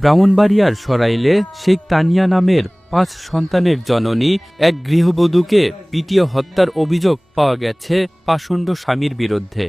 ব্রাহ্মণবাড়িয়ার সরাইলে শেখ তানিয়া নামের পাঁচ সন্তানের জননী এক গৃহবধূকে পিটিয়ে হত্যার অভিযোগ পাওয়া গেছে পাষণ্ড স্বামীর বিরুদ্ধে।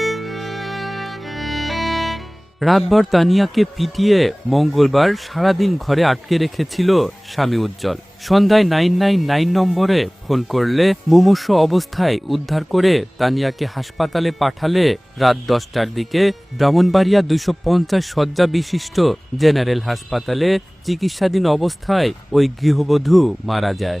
রাতভর তানিয়াকে পিটিয়ে মঙ্গলবার সারাদিন ঘরে আটকে রেখেছিল স্বামী উজ্জ্বল। সন্ধ্যায় নাইন নাইন নাইন নম্বরে ফোন করলে মুমূর্ষ অবস্থায় উদ্ধার করে তানিয়াকে হাসপাতালে পাঠালে রাত দশটার দিকে ব্রাহ্মণবাড়িয়া দুইশো পঞ্চাশ শয্যা বিশিষ্ট জেনারেল হাসপাতালে চিকিৎসাধীন অবস্থায় ওই গৃহবধূ মারা যায়।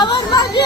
আমার বাকি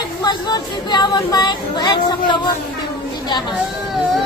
এক মাস বসে আমার মা এক সপ্তাহ বসে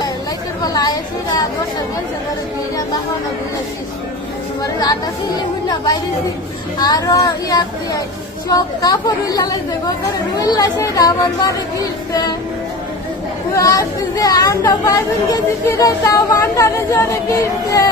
দেখা লাইটের বেলা এসে বসে বলছে বলে দিয়ে দেখো না বুঝেছিস মানে আটা ছিলে বুঝলা বাইরে আরও ইয়া সব কাপড় উল্লা লাগছে গোকরে উল্লা সেটা আমার বাড়ি ফিরতে। যে আন্ডা পাইবেন কেজি কিনে তাও আন্ডারে জোরে কিনছে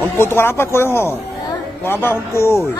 অন কই তোমার আপা কই হন? তোমার আপা হন কই?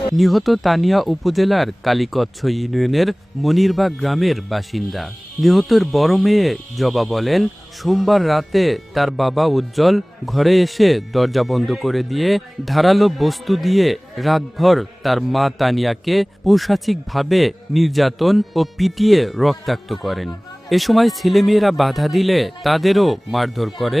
নিহত তানিয়া উপজেলার কালিকচ্ছ ইউনিয়নের মনিরবাগ গ্রামের বাসিন্দা। নিহতের বড় মেয়ে জবা বলেন, সোমবার রাতে তার বাবা উজ্জ্বল ঘরে এসে দরজা বন্ধ করে দিয়ে ধারালো বস্তু দিয়ে রাতভর তার মা তানিয়াকে পৈশাচিকভাবে নির্যাতন ও পিটিয়ে রক্তাক্ত করেন। এ সময় ছেলেমেয়েরা বাধা দিলে তাদেরও মারধর করে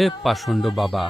পাষণ্ড বাবা।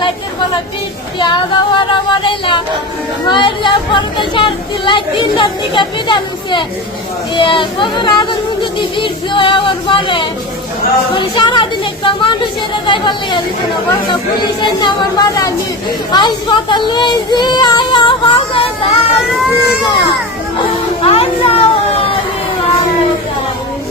লাইটের বলা পিটি আদা ওরা বলেলা মায়ের যা পড়তে শান্তি লাইট তিনটার দিকে পিঠা ইয়ে কখন আদর মুখে দিয়ে ফিরছি ওই আমার বলে, বলি, সারাদিন একটা মানুষের তাই বলে দিছে না, বলতো, পুলিশের না আমার মানে আমি হাসপাতাল নিয়েছি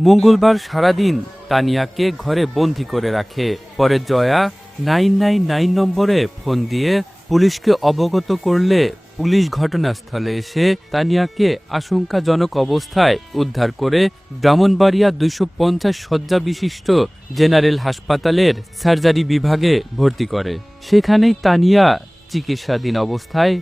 মঙ্গলবার সারাদিন তানিয়াকে ঘরে বন্দি করে রাখে। পরে জয়া নাইন নাইন নাইন নম্বরে ফোন দিয়ে পুলিশকে অবগত করলে পুলিশ ঘটনাস্থলে এসে তানিয়াকে আশঙ্কাজনক অবস্থায় উদ্ধার করে ব্রাহ্মণবাড়িয়া দুইশো পঞ্চাশ শয্যা বিশিষ্ট জেনারেল হাসপাতালের সার্জারি বিভাগে ভর্তি করে। সেখানেই তানিয়া চিকিৎসাধীন অবস্থায়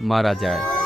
মারা যায়।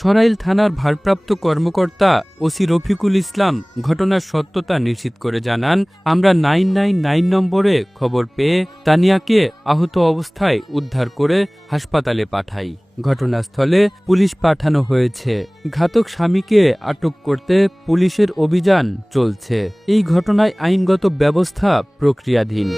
সরাইল থানার ভারপ্রাপ্ত কর্মকর্তা ওসি রফিকুল ইসলাম ঘটনার সত্যতা নিশ্চিত করে জানান, আমরা নাইন নাইন নাইন নম্বরে খবর পেয়ে তানিয়াকে আহত অবস্থায় উদ্ধার করে হাসপাতালে পাঠাই। ঘটনাস্থলে পুলিশ পাঠানো হয়েছে। ঘাতক স্বামীকে আটক করতে পুলিশের অভিযান চলছে। এই ঘটনায় আইনগত ব্যবস্থা প্রক্রিয়াধীন।